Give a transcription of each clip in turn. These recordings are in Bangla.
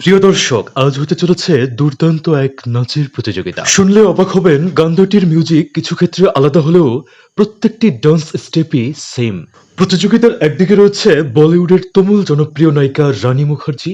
প্রিয় দর্শক, আজ হতে চলেছে দুর্দান্ত এক নাচের প্রতিযোগিতা। শুনলে অবাক হবেন গান দুটির মিউজিক কিছু ক্ষেত্রে আলাদা হলেও প্রত্যেকটি ডান্স স্টেপই সেম প্রতিযোগিতার একদিকে রয়েছে বলিউডের তুমুল জনপ্রিয় নায়িকা রানী মুখার্জি,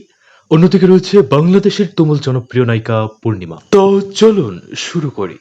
অন্যদিকে রয়েছে বাংলাদেশের তুমুল জনপ্রিয় নায়িকা পূর্ণিমা। তো চলুন শুরু করি।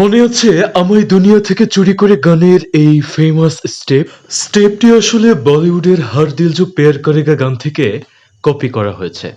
মনে হচ্ছে আমায় দুনিয়া থেকে চুরি করে গানের এই ফেমাস স্টেপ স্টেপটি আসলে বলিউডের হার দিল জো পেয়ার করেগা গান থেকে কপি করা হয়েছে।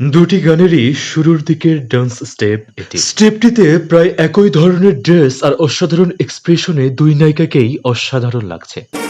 দুটি গানেরই শুরুর দিকের ডান্স স্টেপ এটি। স্টেপটিতে প্রায় একই ধরনের ড্রেস আর অসাধারণ এক্সপ্রেশনে দুই নায়িকাকেই অসাধারণ লাগছে।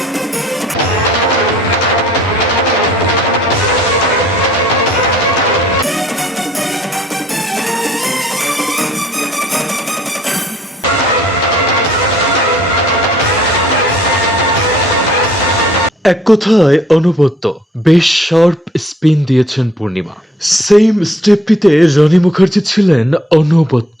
এক কথায় অনুবত্ত বেশ শার্প স্পিন দিয়েছেন পূর্ণিমা। সেম স্টেপটিতে রনি মুখার্জি ছিলেন অনবদ্য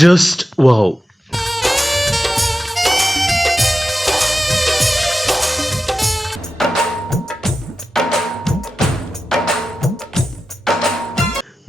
জাস্ট ওয়াও।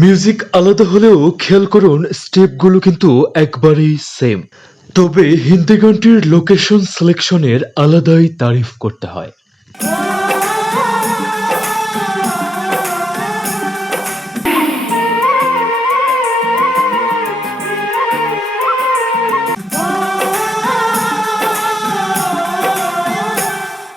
মিউজিক আলাদা হলেও খেয়াল করুন, স্টেপগুলো কিন্তু একবারেই সেম। তবে হিন্দি গানটির লোকেশন সিলেকশনের আলাদাই তারিফ করতে হয়।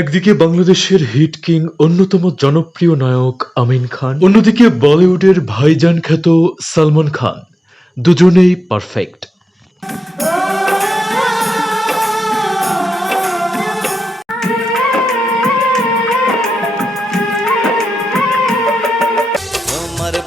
একদিকে বাংলাদেশের হিট কিং, অন্যতম জনপ্রিয় নায়ক আমিন খান, অন্যদিকে বলিউডের ভাইজান খ্যাত সালমান খান। দুজনেই পারফেক্ট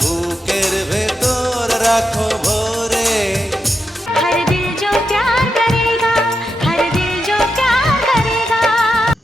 বুকের ভেতর রাখো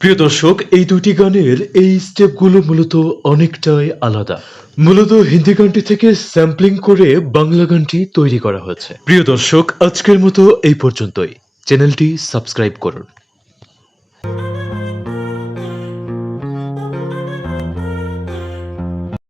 প্রিয় দর্শক, এই দুটি গানের এই স্টেপগুলো মূলত অনেকটাই আলাদা। মূলত হিন্দি গানটি থেকে স্যাম্পলিং করে বাংলা গানটি তৈরি করা হয়েছে। প্রিয় দর্শক, আজকের মতো এই পর্যন্তই। চ্যানেলটি সাবস্ক্রাইব করুন।